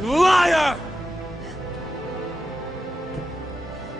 Liar!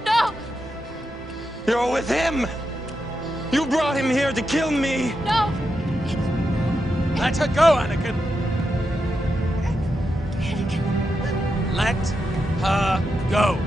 No! You're with him! You brought him here to kill me! No! Let her go, Anakin! Let her go!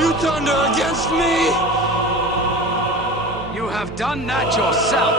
You turned her against me! You have done that yourself!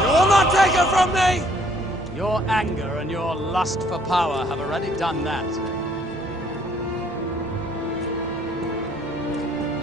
You will not take her from me! Your anger and your lust for power have already done that.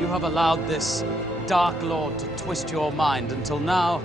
You have allowed this Dark Lord to twist your mind until now.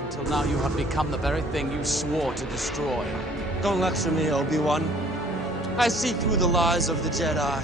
Until now, you have become the very thing you swore to destroy. Don't lecture me, Obi-Wan. I see through the lies of the Jedi.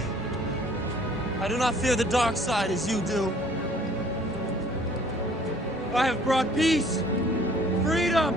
I do not fear the dark side as you do. I have brought peace, freedom,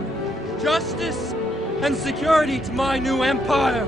justice, and security to my new empire.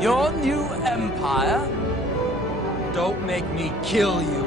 Your new empire? Don't make me kill you.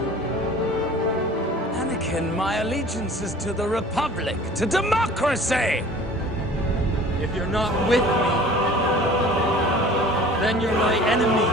Anakin, my allegiance is to the Republic, to democracy! If you're not with me, then you're my enemy.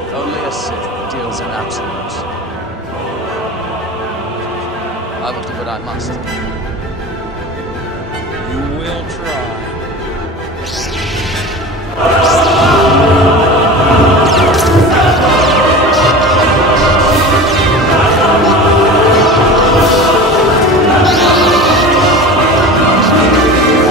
If only a Sith deals in absolutes. I will do what I must. You will try.